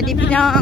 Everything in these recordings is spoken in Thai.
วัสดีพี่น้อง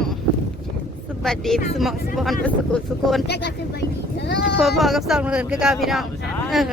สวัสดีสมองสมองประสุขสุขนสบายดีเอพ่อพ่อกับสองเรือนก็เก้าพี่น้องเออ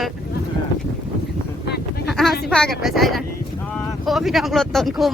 ห้าสิบห้ากันไปใช่นะโอ้พี่น้องรถต้นคุม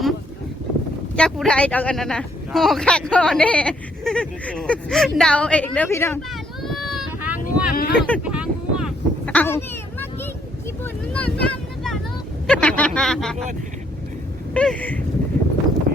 จากผู้ใดดอกอันนั้นนะโอ้คักโอ้แน่เดาเองเด้อพี่น้องไปหางง่วงไปหาง่วงเอา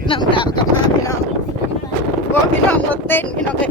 นี่มากินญี่ปุ่นมันนั่งน้ำนะจ๊ะลูกน้องดาวกลับมาพี่น้องว่าพี่น้องรถเต้นพี่น้องเลย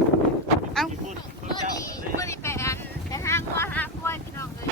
เอาเมื่อนี้เมื่อนี้ไปอันไปหาง่วงหากล้วยพี่น้องเลย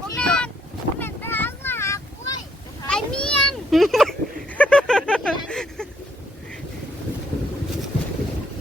ผมแม่นผมแม่นไปหาง่วงหากล้วยไปเมียง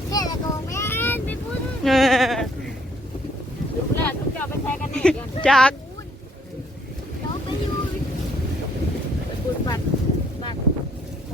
เจ๊ละโกแม่นไปพุ่นเออลูกแรกทุกเจ้าไปแช่กันแน่ย้อนจาก เดี๋ยวไปอยู่ไปพุ่นบัตรบัตร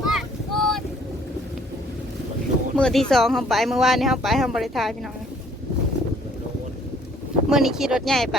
บัตรโอน มื อที่สองเขาไปเมื่อวานนี้เขาไปเขาบริทายพี่น้องเมื่อนี้ขี่รถใหญ่ไป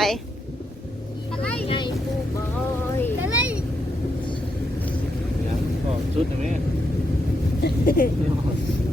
อะไรไงปูบอยอะไรก็ชุดนะแม่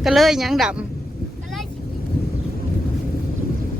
ก็เลยหยังดอะไร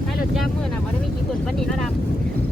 ให้รถจ้ามือนะบ่ได้มีกี่คนปานนี้แล้วด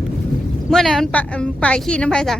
ำเมื่อนั้นมันไปไปขี่น้ำไผ่จ้ะ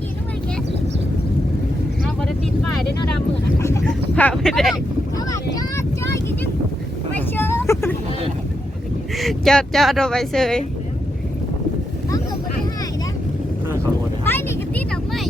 ขี่ต้องไปแกะำเอาบ่ได้ติดป้ายได้เนาะดำมือนะพาไปได้สวัสดีจ้าจ้ากินยังไปเชิญ จอดจอดรถไปเฉยต้องเกิดไปหายนะเขาหมดไปนี่กระติดดอกไม้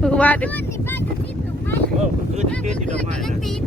มือว่าเพื่อนนี่บ้านกระติดดอกไม้เออคือที่เตี้ยที่ดอกไม้กระนะติด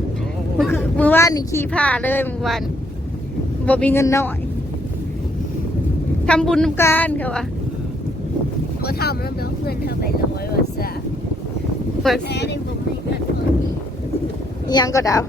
มือคือมือว่านนี่ขี่ผ้าเลยมือวานบ่มีเงินหน่อยทำบุญน้ำการเขาว่าเขาทำแล้วเดี๋ยวเพื่อนเธอไปร้อยว่าซะเปิดแพ้ในผมไม่กันคนนี้อิหยังก็ดาว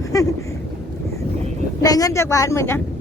ได้เงินจากบ้านเหมือนนะสองร้อย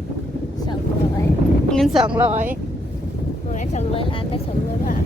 เงินสองร้อยร้อยสองร้อยล้านได้สองร้อยบาท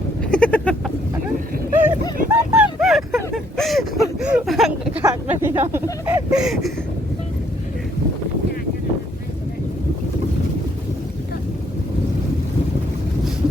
พังกระคักนะพี่น้อง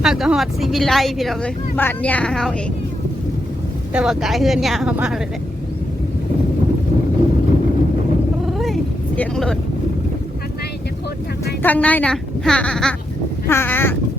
อากาฮอดซีวิไลพี่น้องเลยบ้านยาเฮาเอง แต่ว่ากายเฮือนยาเข้ามาเลยแหละโอ้ยเสียงรถทางในจะคนทางในทางในนะหา หา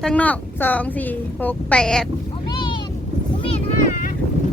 ทางนอกสองสี่หกแปดอเมนโอเมนหา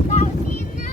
ดาวซินนะ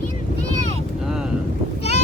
กินจีนอ่าเจ๊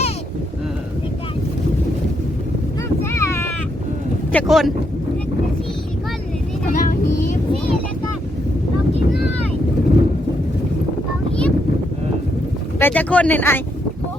อ่าตะกองจ้าจะคนเด็กจะสี่ก้อนเลยนี่นะเราหิบนี่แล้วก็เรากินน้อยเราหิบอ่าแต่จะคนในไหนโอ๊ะ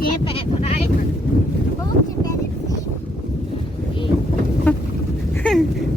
เจ๊แปดเท่าไรโอ๊ะเจ๊แปดสิบสี่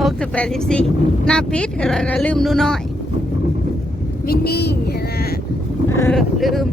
หกสิบแปดสิบสี่หน้าพิษอะไรนะลืมดูหน่อยมินนี่นะเออลืม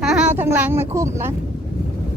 ห้าห้าวทางหลังนะคุ้มนะ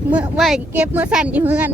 เมื่อไว้เก็บเมื่อสั่นอยู่เฮือน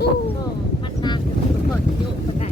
ตู้มันนางกดโยกกับไหน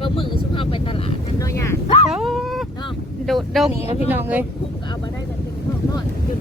ว่ามือสุภาพไปตลาดนั่นเนาะย่าโอ้เนาะโดดดงแล้วพี่น้องเลยคุ้มก็เอามาได้กันเป็น ห้องนอนจุด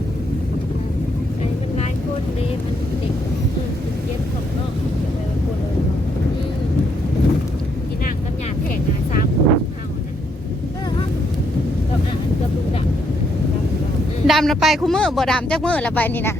ไอ้มันง่ายคนเด้มันเด็กอืมเย็นของนาะเก็บไว้คนเลยเนาะอืมที่นั่งกับยาแผงนะสามคนสุภาพนะเออฮะกับอะกับลุงดักอืมดำละไปคู่มือบ่ดำจักมือละไปนี่นะ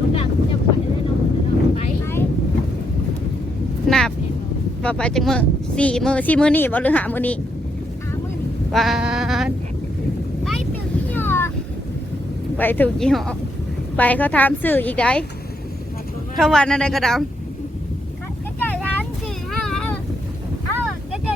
ลุงดักจะไปได้เนาะเนาะไปไปนับว่ไปจักมือสี่มือสี่มือนี่บ่หรือหามือนี่ว่า ไปตึกนี่หรอ ไปถูกยี่ห้อไปเขาถามสื่ออีกได้เขาวันอะไรก็ดก็จะร้านสื่อให้เออก็จะ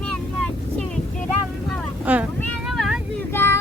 แม่นว่าชื่อชื่อดำเขาอะำเออแม่แล้วว่าสื่อเก่า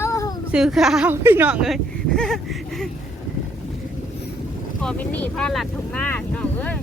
ซื้อข้าวพี่น้องเลยพอเป็นหนี้ผ้าหลัดถุงหน้าพี่น้องเอ้ย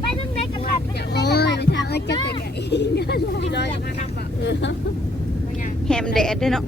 ไปตรงไหนกันล่ะไปตรงไหนกันล่ะไปทางเออจะเป็นใหญ่พี่ร้อยจะมาทำแบบเออไม่อยากแฮมแดดด้วยเนาะ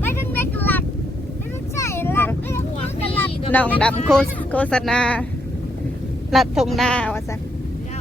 ไปตรงไหนกันล่ะไม่รู้ใช่ล่ะไปตรงไหนกั น้องดำโฆษณาลัดทงนาว่าสันเจ้า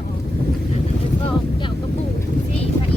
ก็เจ้ากระสัน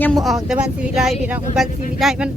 ยังมูออกแต่บ้านสีวิไลพี่น้องบ้านสีวิไลมัน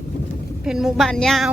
เป็นหมู่บ้านยาว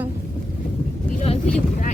มีรอยที่อยู่ได้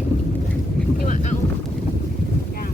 ที่ว่าเอาอย่าง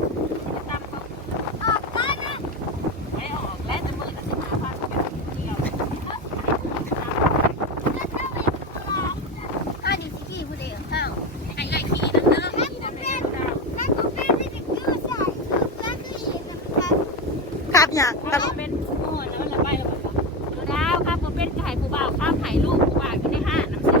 กับอย่าง ถ้า กับ บ่เป็นโอ้ยแล้วมันละไปแล้วมันดาวครับบ่เป็นไก่ผู้บ่าวข้ามไข่ลูกผู้บ่าวอยู่ในห้างน้ำซื้อ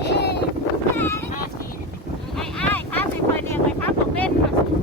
เอ๊ะ ห้าสี่ไอ้ไอ้ครับเป็นคนเรียกไปครับบ่เป็นมาซื้อ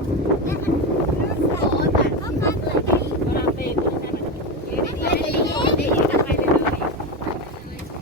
โอ้ยแต่ก็คัดเลยได้ เวลาเป็นก็ได้มันเก็บเงินได้ดีได้ไปเลย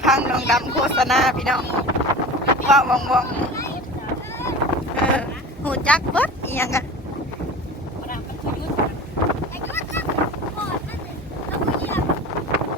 พังน้องดำโฆษ ณาพี่น้องว่าวงวงหูจักเบิดอีหยังอะ เวลาก็คือยุด ไอ้ก็จะปอดมันเลยแล้วก็เหยียบ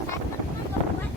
ชัดมันก็มัน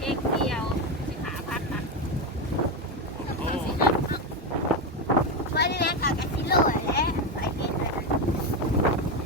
เอกเดียวสิหาพันนะ ไปได้แล้วค่ะกันที่โลแล้วไปกินเลย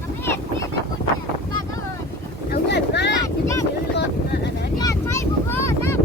ทำให้เห็นที่ในคนเนี่ยป้าก็เออเอาเงินมาจะได้ซื้อรถอันนั้นญาติไฟผมก็นั่ง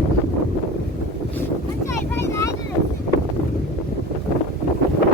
มันใช่ไฟร้ายเลย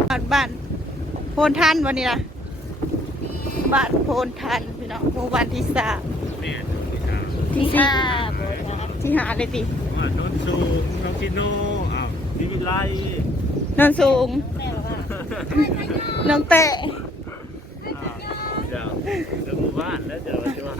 บ้านบ้านโพนทันวันนี้นะบ้านโพนทันพี่น้องหมู่บ้านที่สามแม่ที่สามที่สี่ที่หาเลยติว่าโนนสูงน้องกิโน่อ้าวดิวิไลนอนสูงแม่บอกว่าน้องเตะเดี๋ยวเดี๋ยวหมู่บ้านแล้วเดี๋ยวจะว่า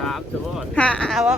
สามจะว่าหาวะ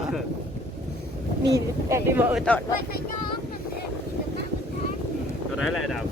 มีแต่ที่บอกเออตอดไปว่าใส่ยอมมันเด็กจะนั่งมันแทนตัวไหนแหละดาว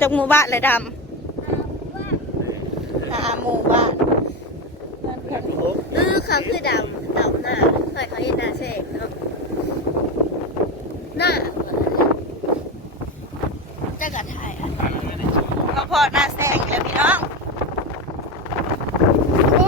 จากหมู่บ้านเลยดว่าำ หาหมู่บ้านโอ้เออเขาคือดำดำหน้าเห็นหน้าเสกเนาะหน้าจะกัดถ่ายอะ ก็พอหน้าแซงอยู่แล้วพี่น้องโอ้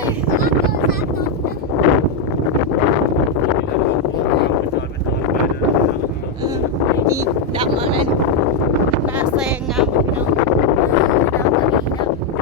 ย จอดไม่จอดไปนะ เออนี่ดำอะไรนี่หน้าแซงงามพี่น้อง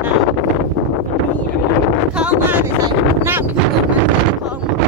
น้ำเข้ามาไปใส่น้ำนี่เขาเดินมาใส่คลองหมด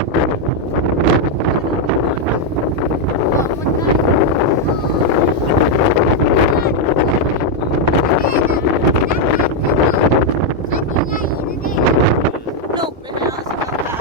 ลูกเลยนะสิครับค่ะ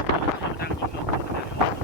ตั้งกินนก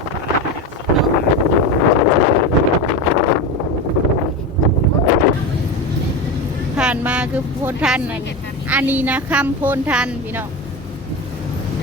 ผ่านมาคือโพ นทันอันนี้อันนี้นะคำโพนทันพี่น้อง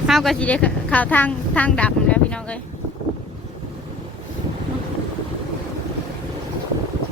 เฮาก็สิได้ข่าวทางทางดับแล้วพี่น้องเอ้ย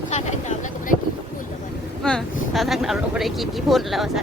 ข้าได้ดาวแล้วก็ไม่ได้กินพูดแล้วมันเออข่าวทางดับเราบ่ได้กินกี่พุ่นแล้วสั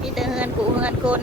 มีแต่เฮือนกูเฮือนคน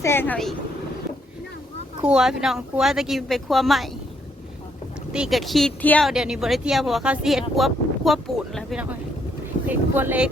แซงเขาอีกค รัวพี่น้องครัวตะกี้เป็นครัวใหม่ ตีกับขี้เที่ยวเดี๋ยวนี้บริเที่ยวเพราะว่าเขาเสียครัวครัวปูนแล้วพี่น้องเป็นครัวเล็ก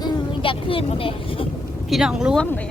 อืมอยากขึ้นเลยพี่น้องร่วมเลย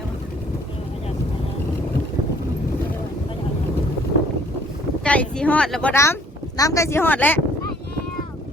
ไก่สีหอดแล้วบ่ดำน้ำไก่สีหอดแล้ว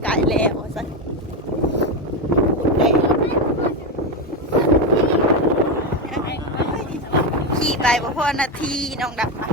ไก่แล้วสันขี่ไป บ่พอนาทีน้องดำอะ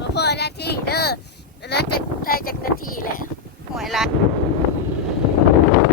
มาพอหน้าที่เด้อแล้วจะได้จากนาทีแหละหวยไร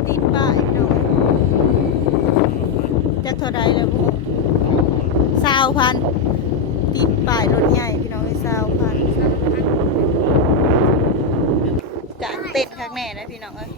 ติดป้ายน้องจะเท่าไรแล้วพวกสาวพันติดป้ายรถใหญ่พี่น้องไอ้สาวพันกางเต้นข้างแน่นะพี่น้องเอ้ย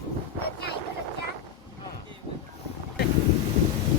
ก็จะจ้า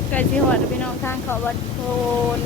ไก่สีหอดพี่น้องทางเขาวัดโพน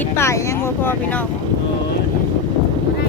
ติดป้ายยังบ่พอพี่น้อง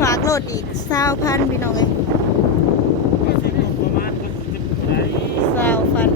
ฝากโหลดอีกสาวพันพี่น้องเอ้ยประมาณก็จะได้สาวพัน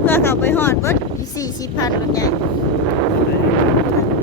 เพื่อเขาไปหอดเบิดสี่สิบพันรถใหญ่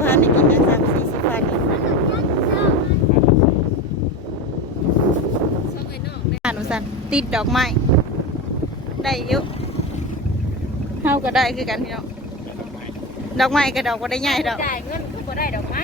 พันในกินกันสามสี่สิบพันนี่ช่องไอ้นอกอ่านอุสันติดดอกไม้ได้เยอะเฮาก็ได้คือกันพี่น้อง ดอกไม้กับดอกก็ได้ใหญ่ดอกจ่ายเงินคือบ่ได้ดอกไม้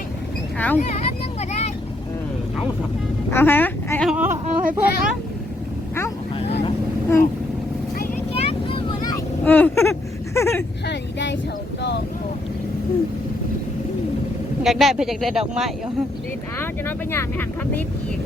เอาอันยังก็ได้เออเอาเอาให้มะเอาเอาเอาให้เพื่อนเอาเอาอืมไอ้แจ๊คยังก็ได้เออห้านี่ได้สองดอกผมอยากได้เพื่ออยากได้ดอกไม้อยู่ติดเอาจะน้อยไปย่างไม่หันพัดติดอีก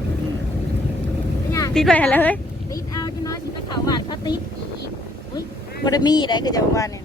ย่างติดไว้ให้แล้วเฮ้ยติดเอาจะน้อยสิไปเขาหวานพัดติดอีกอุ้ยบไดมีได้คือจะประมาณเนี่ย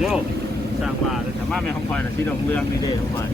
นี่โยสร้างบ้านเลยแต่มาแม่ของคอยน่ะที่ดงเรืองนี่เด้ของคอย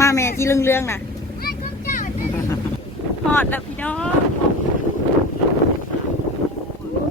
มาแม่ที่เรื่องๆน่ะไม่ข้าเจ้าจะฮอดแล้วพี่น้อง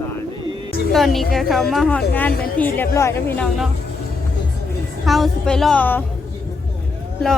ตายนี่ตอนนี้ก็เขามาฮอดงานเป็นที่เรียบร้อยแล้วพี่น้องเนาะเฮาสิไปรอ รอ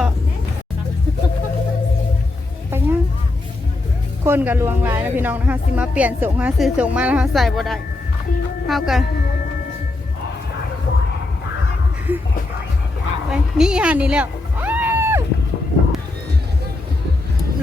ไปยังคนกับลวงหลายแล้วพี่น้องนะคะสิมาเปลี่ยนส่งฮะซื้อส่งมาแล้วฮะใส่บ่ได้เฮากัน นี่หันนี่แล้ว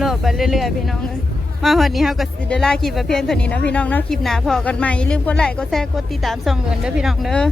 รอไปเรื่อยๆพี่น้องเลยมาวันนี้เฮาก็สิได้ลาคลิปไว้เพียงเท่านี้นะพี่น้องเนาะคลิปหน้าพอกันใหม่อย่าลืมกดไลค์กดแชร์กดติดตามส่องเงินเด้อพี่น้องเด้อ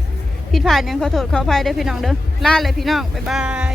ผิดพลาดยังขอโทษขออภัยเด้อพี่น้องเด้อลาเลยพี่น้องบ๊ายบาย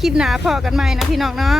คลิปหน้าพอกันใหม่นะพี่น้องเนาะ